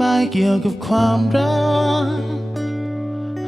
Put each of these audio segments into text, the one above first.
มายเกี่ยวกับความรัก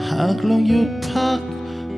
หากเราหยุดพัก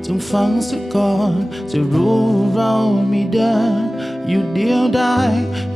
จงฟังสักก่อน จะรู้เราไม่เดินอยู่เดียวได้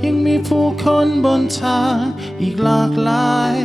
ยังมีผู้คนบนทางอีกหลากหลาย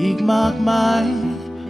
อีกมากมาย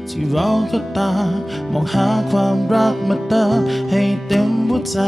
ที่เราก็ตามมองหาความรักมาเติมให้เต็มหัวใจ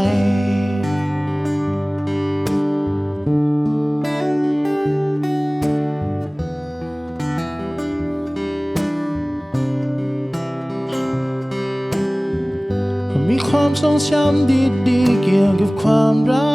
มีความทรงจำดีๆ เกี่ยวกับความรั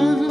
ก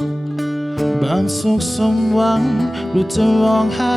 บางสุขสมหวังหรือจะร้องไห้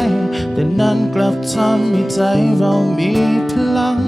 แต่นั้นกลับทำให้ใจเรามีพลัง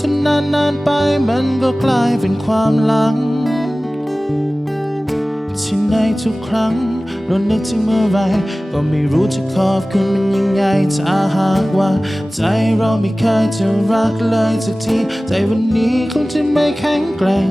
จนนานๆไปมันก็กลายเป็นความหลัง ทุกครั้งเรานึกถึงเมื่อไรก็ไม่รู้จะขอบคุณมันยังไง ถ้าหากว่า ใจเราไม่เคยจะรักเลยสักที ใจวันนี้คงจะไม่แข็งแกร่ง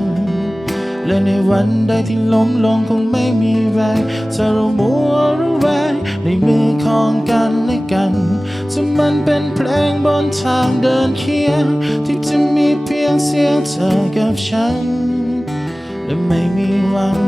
และในวันใดที่ล้มลงคงไม่มีแรงถ้าเรามัวระแวงในมือของกันและกันจะมันเป็นเพลงบนทางเดินเคียง ที่จะมีเพียงเสียงเธอกับฉัน และไม่มีวัน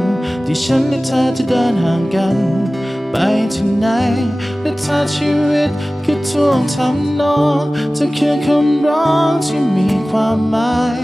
ที่ฉันและเธอจะเดินห่างกัน ไปที่ไหนและถ้าชีวิตคือท่วงทำนองจะคือคำร้องที่มีความหมาย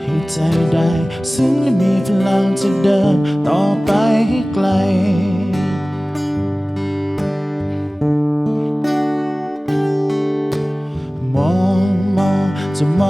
ให้ใจได้ ซึ่งและมีพลังจะเดินต่อไปให้ไกล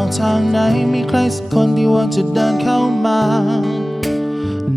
อกทางไหนมีใครสักคนที่หว่าจะเดินเข้ามา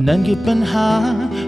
นั่นคือปัญหา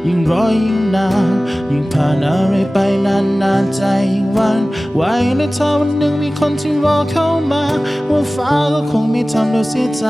ยิ่งรอยิ่งนาน ยิ่งผ่านอะไรไปนานนานใจยิ่งวันไหวและถ้าวันหนึ่งมีคนที่รอเข้ามา ว่าฟ้าก็คงไม่ทำเราเสียใจ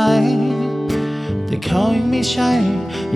แต่เขายังไม่ใช่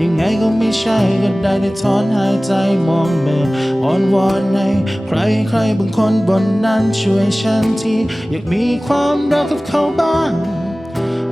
ยังไงก็ไม่ใช่ก็ได้แต่ถอนหายใจมองเมื่ออ่อนวอนในใครใครบางคนบนนั้นช่วยฉันทีอยากมีความรักกับเขาบ้าง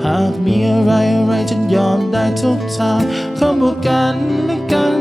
หากมีอะไรอะไรฉันยอมได้ทุกทางคำบอกกันและกัน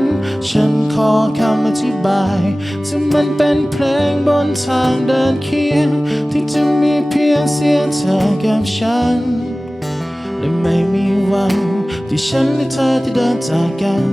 ฉันขอคำอธิบายถ้ามันเป็นเพลงบนทางเดินเคียงที่จะมีเพียงเสียงเธอกับฉัน ที่ฉันและเธอที่เดินจากกัน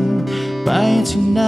ไปที่ไหน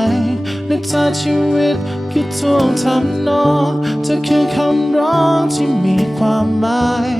และถ้าชีวิตคือท่วงทำนองเธอคือคำร้องที่มีความหมาย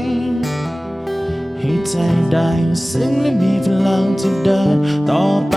ให้ใจได้ ซึ้งและมีพลังจะเดินต่อไป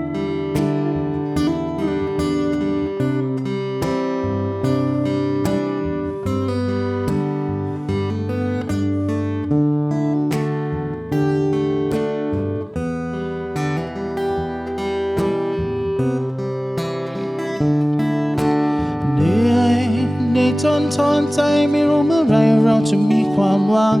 นจนทนใจไม่รู้เมื่อไรเราจะมีความหวัง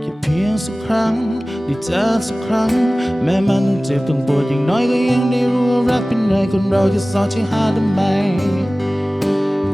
แค่เพียงสักครั้งได้เจอสักครั้ง แม้มันต้องเจ็บต้องปวดอย่างน้อยก็ยังได้รู้ว่ารักเป็นไรคนเราจะสอนจะหาทำไม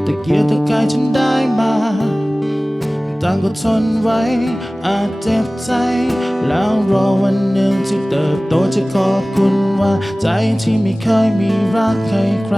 แต่เกียรติกายฉันได้มา ต่างก็ทนไว้ อาจเจ็บใจ แล้วรอวันหนึ่งที่เติบโตจะขอบคุณว่า ใจที่ไม่เคยมีรักใครใคร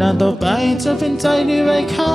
นานต่อไปจะเป็นใจที่ไร้ค่า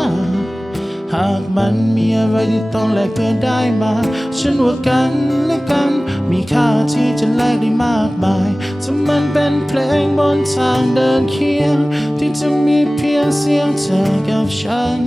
หากมันมีอะไรที่ต้องแลกเพื่อได้มา ฉันว่ากันและกัน มีค่าที่จะแลกได้มากมายถ้ามันเป็นเพลงบนทางเดินเคียง ที่จะมีเพียงเสียงเธอกับฉัน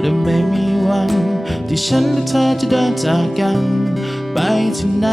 และไม่มีวัน ที่ฉันและเธอจะเดินจากกัน ไปที่ไหน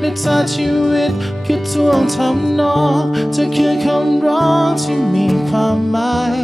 และถ้าชีวิตคือท่วงทำนองเธอคือคำร้องที่มีความหมาย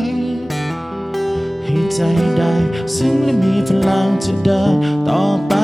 ให้ใจได้ ซึ่งและมีพลังจะเดินต่อไป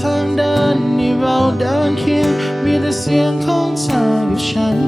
ทางเดินที่เราเดินเคียงมีแต่เสียงของเธอกับฉัน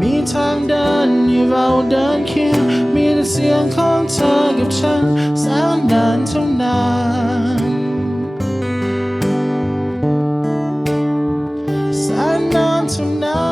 มีทางเดินที่เราเดินเคียงมีแต่เสียงของเธอกับฉันแสนนานเท่านานแสนนานเท่านั้น